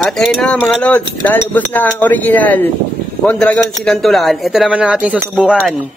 At ayun na mga lods, dahil ubos na ang original Mondragon Sinantulan, ito naman ang ating susubukan.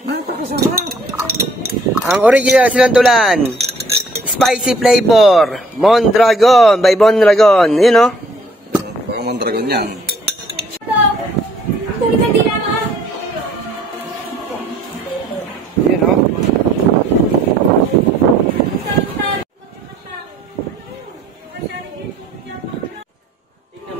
Ang original Sinantulan, spicy flavor, Mondragon by Mondragon. Yun o. Baka mandragon yan. Tuloy ka din naman.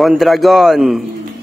Mondragon,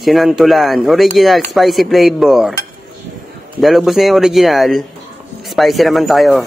Sinantulan, original spicy flavor. Dahil ubos na yung original, spicy naman tayo.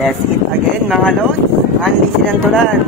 Let's eat again mga lods. Only Sinantulan.